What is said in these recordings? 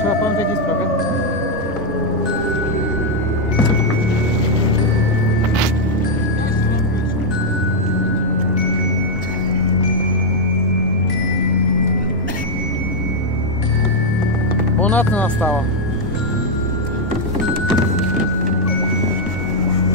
Trzeba pan w jakiej sprawie? Noc nastała.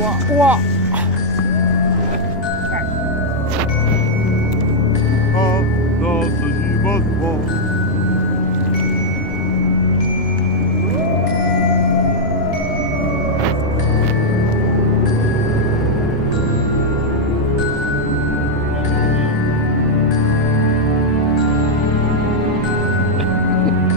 Ła, ła.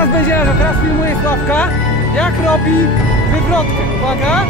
Zaraz będzie, że teraz filmuje Sławka, jak robi wywrotkę. Uwaga.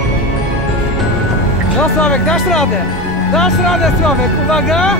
No Sławek, dasz radę. Dasz radę Sławek, uwaga.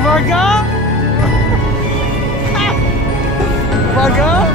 Uwaga. Uwaga.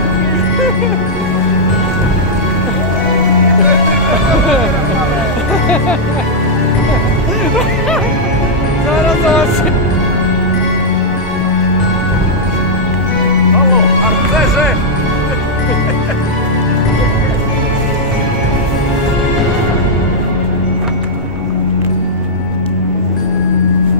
Zaraz zobaczymy.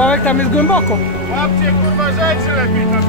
Sławek tam jest głęboko. Łapcie kurwa rzeczy lepiej tam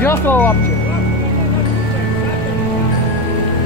Wiosło łapcie.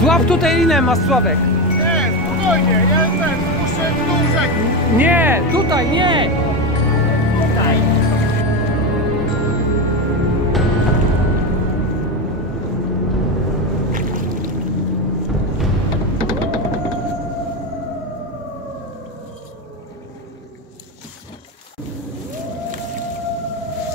Złap tutaj linę masz Sławek. Nie, spokojnie, ja ten, muszę w dół rzeki. Nie, tutaj, nie. Tutaj.